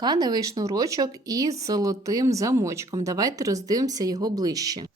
тканевий шнурочок із золотим замочком. Давайте роздивимося його ближче.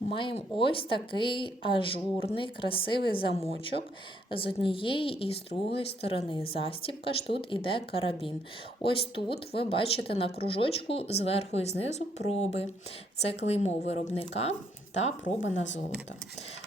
Маємо ось такий ажурний, красивий замочок з однієї і з другої сторони. Застібка ж тут іде карабін. Ось тут ви бачите на кружочку зверху і знизу проби. Це клеймо виробника та проба на золото.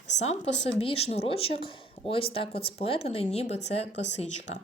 Сам по собі шнурочок ось так от сплетений, ніби це косичка.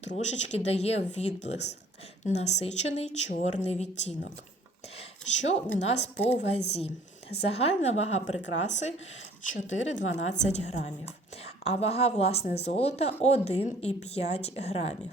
Трошечки дає відблиск. Насичений чорний відтінок. Що у нас по вазі? Загальна вага прикраси 4,12 грамів, а вага власне золота 1,5 грамів.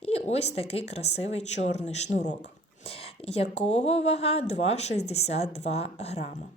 І ось такий красивий чорний шнурок, якого вага 2,62 грама.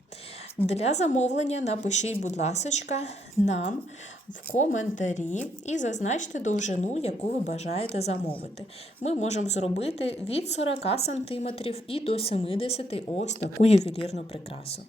Для замовлення напишіть, будь ласка, нам в коментарі і зазначте довжину, яку ви бажаєте замовити. Ми можемо зробити від 40 см і до 70 ось таку ювелірну прикрасу.